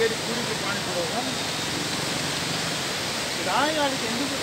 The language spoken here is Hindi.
ಕೇಳಿ ಕೂಡಿಗೆ ಕಾಣಿಸ್ಬಿಡೋದು ಇದಾಗಿ ಅದಕ್ಕೆ ಎಂದಿಗೂ